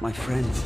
My friends.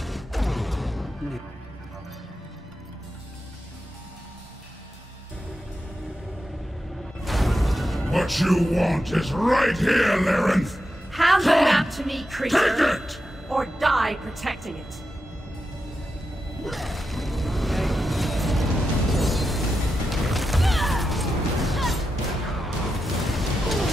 What you want is right here, Larenth! Hand the map to me, creature! Take it! Or die protecting it.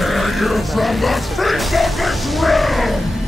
Tear you from the face of this realm!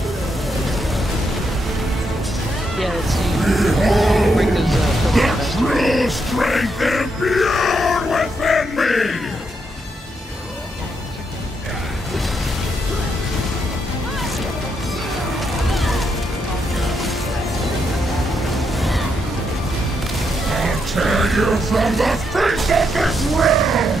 You from the face of this realm!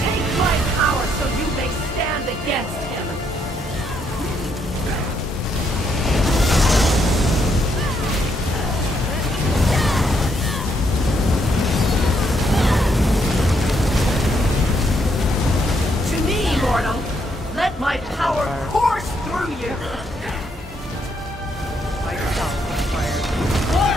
Take my power so you may stand against him!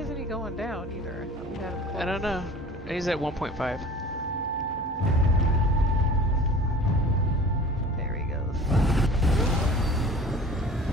Isn't he going down either? I thought we had him I don't know. He's at 1.5. There he goes.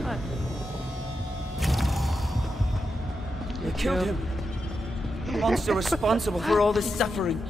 Fun. You killed him. The monster responsible for all this suffering.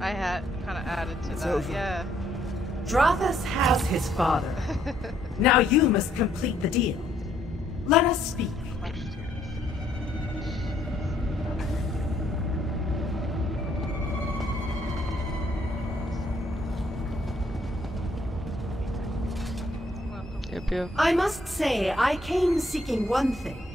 I had kind of added to It's that. over. Yeah. Drothus has his father. now you must complete the deal. Let us speak. Much tears. Welcome. Yep, yep. I must say, I came seeking one thing,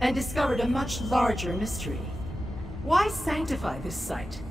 and discovered a much larger mystery. Why sanctify this site?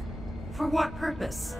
For what purpose?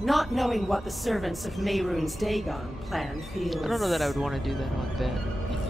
Not knowing what the servants of Mehrunes Dagon plan feels... I don't know that I would want to do that on Ben.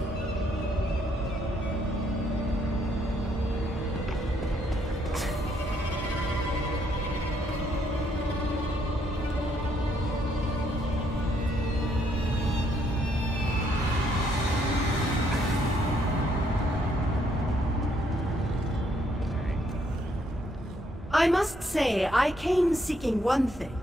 I must say, I came seeking one thing,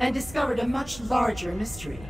and discovered a much larger mystery.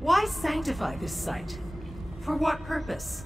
Why sanctify this site? For what purpose?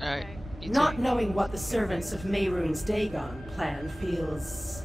Uh, Alright. Not knowing what the servants of Mehrunes Dagon plan feels...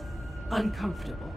uncomfortable.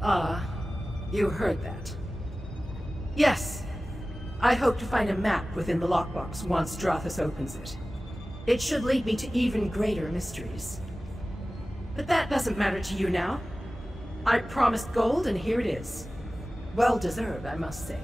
Ah, you heard that. Yes, I hope to find a map within the lockbox once Drothus opens it. It should lead me to even greater mysteries. But that doesn't matter to you now. I promised gold, and here it is. Well deserved, I must say.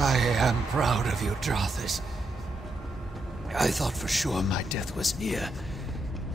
I am proud of you, Drothus. I thought for sure my death was near.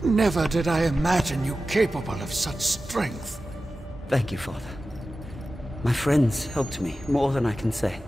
Never did I imagine you capable of such strength. Thank you, Father. My friends helped me more than I can say.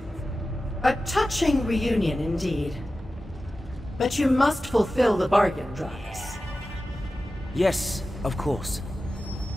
A touching reunion indeed. But you must fulfill the bargain, Drothus. Yes, of course.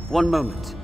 One moment.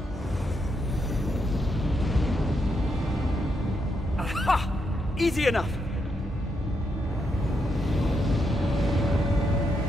Aha! Easy enough.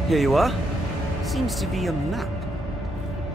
Here you are. Seems to be a map.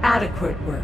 Adequate work.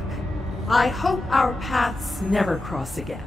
I hope our paths never cross again.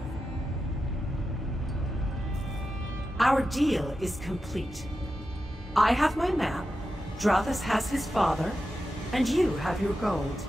Our deal is complete. I have my map, Drathus has his father, and you have your gold.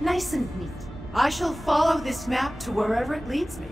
Nice and neat. I shall follow this map to wherever it leads me.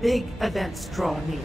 Big events draw near.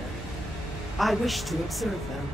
I wish to observe them.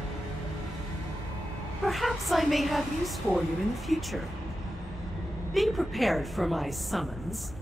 Perhaps I may have use for you in the future. Be prepared for my summons.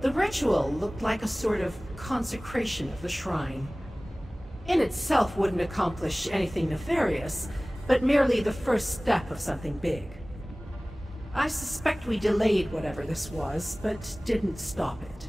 The ritual looked like a sort of consecration of the shrine. In itself wouldn't accomplish anything nefarious, but merely the first step of something big. I suspect we delayed whatever this was, but didn't stop it.